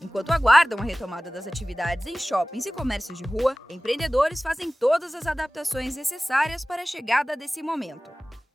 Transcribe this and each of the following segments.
Enquanto aguardam a retomada das atividades em shoppings e comércios de rua, empreendedores fazem todas as adaptações necessárias para a chegada desse momento.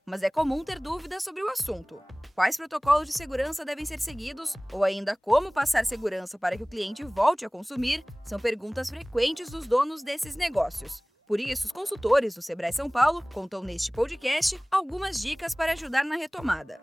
Mas é comum ter dúvidas sobre o assunto. Quais protocolos de segurança devem ser seguidos ou ainda como passar segurança para que o cliente volte a consumir são perguntas frequentes dos donos desses negócios. Por isso, os consultores do Sebrae São Paulo contam neste podcast algumas dicas para ajudar na retomada.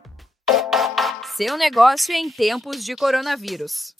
Seu negócio em tempos de coronavírus.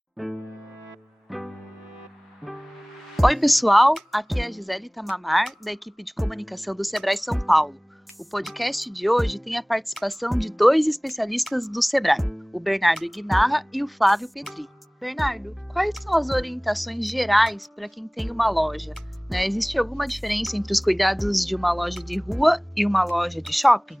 Oi, pessoal. Aqui é a Gisele Tamamar, da equipe de comunicação do Sebrae São Paulo. O podcast de hoje tem a participação de dois especialistas do Sebrae, o Bernardo Ignarra e o Flávio Petri. Bernardo, quais são as orientações gerais para quem tem uma loja? Né? Existe alguma diferença entre os cuidados de uma loja de rua e uma loja de shopping?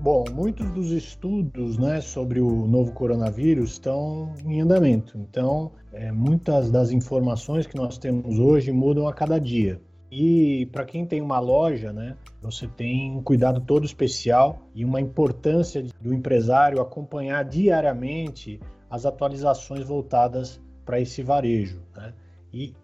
Bom, muitos dos estudos né, sobre o novo coronavírus estão em andamento. Então, é, muitas das informações que nós temos hoje mudam a cada dia. E para quem tem uma loja, né, você tem um cuidado todo especial e uma importância do empresário acompanhar diariamente as atualizações voltadas para esse varejo. Né? e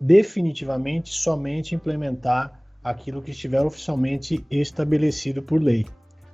definitivamente somente implementar aquilo que estiver oficialmente estabelecido por lei.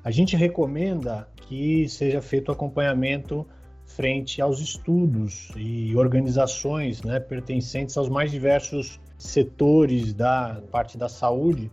A gente recomenda que seja feito acompanhamento frente aos estudos e organizações né, pertencentes aos mais diversos setores da parte da saúde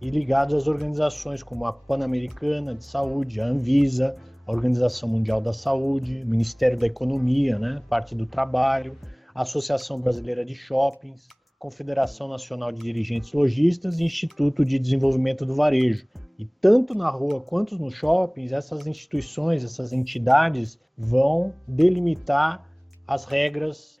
e ligados às organizações como a Pan-Americana de Saúde, a Anvisa, a Organização Mundial da Saúde, o Ministério da Economia, né, parte do trabalho, Associação Brasileira de Shoppings, Confederação Nacional de Dirigentes Logistas e Instituto de Desenvolvimento do Varejo. E tanto na rua quanto nos shoppings, essas instituições, essas entidades vão delimitar as regras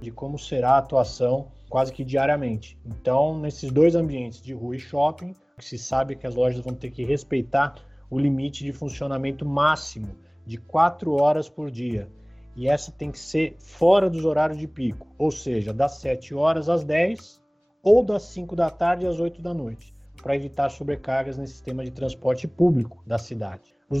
de como será a atuação quase que diariamente. Então, nesses dois ambientes de rua e shopping, se sabe que as lojas vão ter que respeitar o limite de funcionamento máximo de quatro horas por dia e essa tem que ser fora dos horários de pico, ou seja, das 7 horas às 10 ou das 5 da tarde às 8 da noite, para evitar sobrecargas no sistema de transporte público da cidade. Os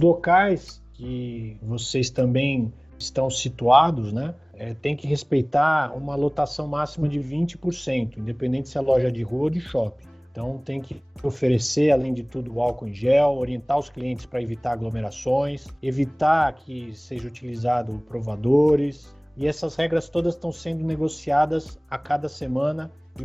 locais que vocês também estão situados, né, é, tem que respeitar uma lotação máxima de 20%, independente se é loja de rua ou de shopping. Então tem que oferecer, além de tudo, álcool em gel, orientar os clientes para evitar aglomerações, evitar que seja utilizado provadores. E essas regras todas estão sendo negociadas a cada semana e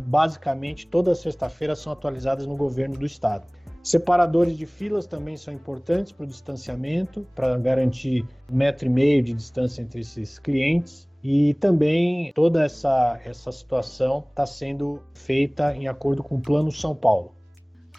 basicamente toda sexta-feira são atualizadas no governo do estado. Separadores de filas também são importantes para o distanciamento, para garantir um metro e meio de distância entre esses clientes. E também toda essa, essa situação está sendo feita em acordo com o Plano São Paulo.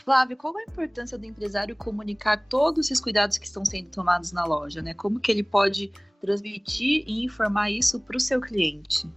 Flávio, qual a importância do empresário comunicar todos esses cuidados que estão sendo tomados na loja? Né? Como que ele pode transmitir e informar isso para o seu cliente?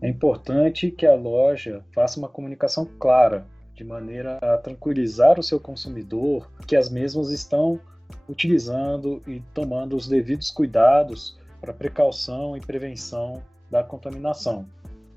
É importante que a loja faça uma comunicação clara, de maneira a tranquilizar o seu consumidor que as mesmas estão utilizando e tomando os devidos cuidados para precaução e prevenção da contaminação.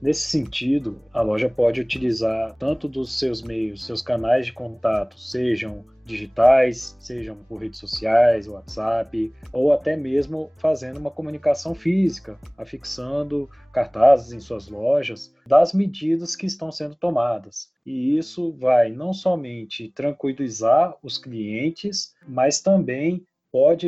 Nesse sentido, a loja pode utilizar tanto dos seus meios, seus canais de contato, sejam digitais, sejam por redes sociais, WhatsApp, ou até mesmo fazendo uma comunicação física, afixando cartazes em suas lojas das medidas que estão sendo tomadas. E isso vai não somente tranquilizar os clientes, mas também pode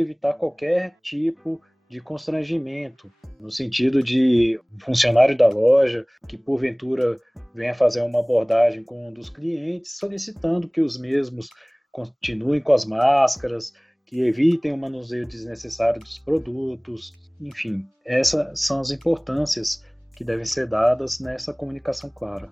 evitar qualquer tipo de constrangimento, no sentido de um funcionário da loja que porventura venha fazer uma abordagem com um dos clientes, solicitando que os mesmos continuem com as máscaras, que evitem o manuseio desnecessário dos produtos, enfim, essas são as importâncias que devem ser dadas nessa comunicação clara.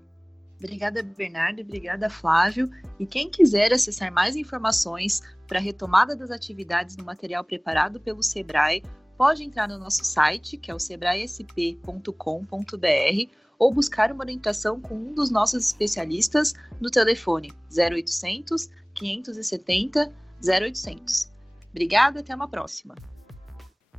Obrigada, Bernardo, obrigada, Flávio. E quem quiser acessar mais informações para a retomada das atividades no material preparado pelo Sebrae, pode entrar no nosso site, que é o sebraesp.com.br, ou buscar uma orientação com um dos nossos especialistas no telefone 0800 570 0800. Obrigada, até uma próxima.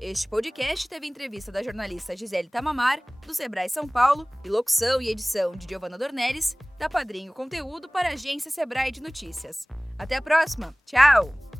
Este podcast teve entrevista da jornalista Gisele Tamamar, do Sebrae São Paulo, e locução e edição de Giovanna Dornelles, da Padrinho Conteúdo para a agência Sebrae de Notícias. Até a próxima. Tchau!